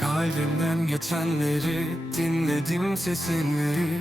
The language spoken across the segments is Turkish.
Kalbimden geçenleri dinledim sesini.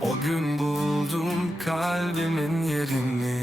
O gün buldum kalbimin yerini.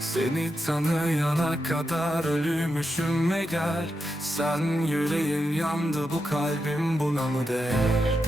Seni tanıyana kadar ölümüşüm gel Sen yüreğim yandı bu kalbim buna mı değer?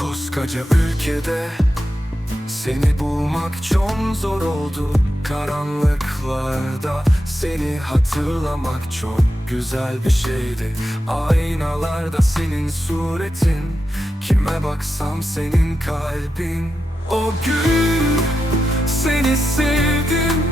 Koskoca ülkede seni bulmak çok zor oldu. Karanlıklarda seni hatırlamak çok güzel bir şeydi. Aynalarda senin suretin. Kime baksam senin kalbin. O gün seni sevdim.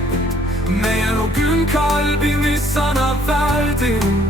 Meğer o gün kalbimi sana verdim.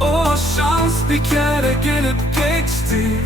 O şans bir kere gelip geçti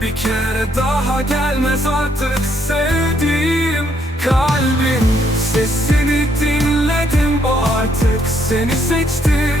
bir kere daha gelmez artık sevdiğim kalbin. Sesini dinledim o artık seni seçti.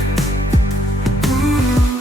Hmm.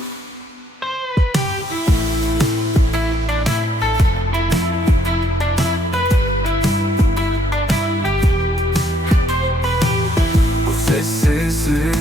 Bu sessizlik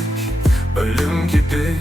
ölüm gibi.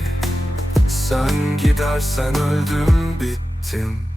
Sen gidersen öldüm bittim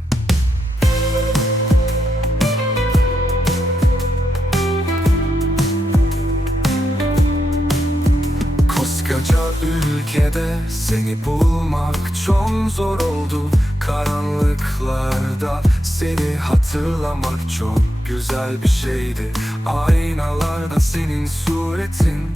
Koskoca ülkede seni bulmak çok zor oldu. Karanlıklarda seni hatırlamak çok güzel bir şeydi. Aynalarda senin suretin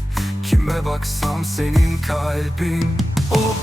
Kime baksam senin kalbin. O gün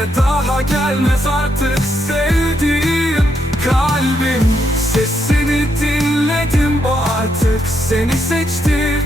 kere daha gelmez artık sevdiğim kalbim. Sesini dinledim o artık seni seçti.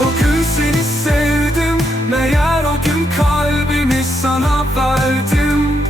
O gün seni sevdim Meğer o gün kalbimi sana verdim.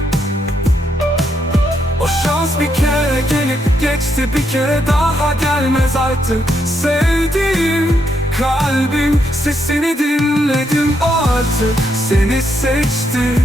O şans bir kere gelip geçti Bir kere daha gelmez artık Sevdiğim kalbim Sesini dinledim o artık. Seni seçti.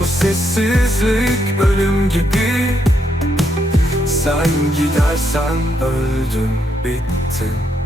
Bu sessizlik ölüm gibi. Sen gidersen öldüm bittim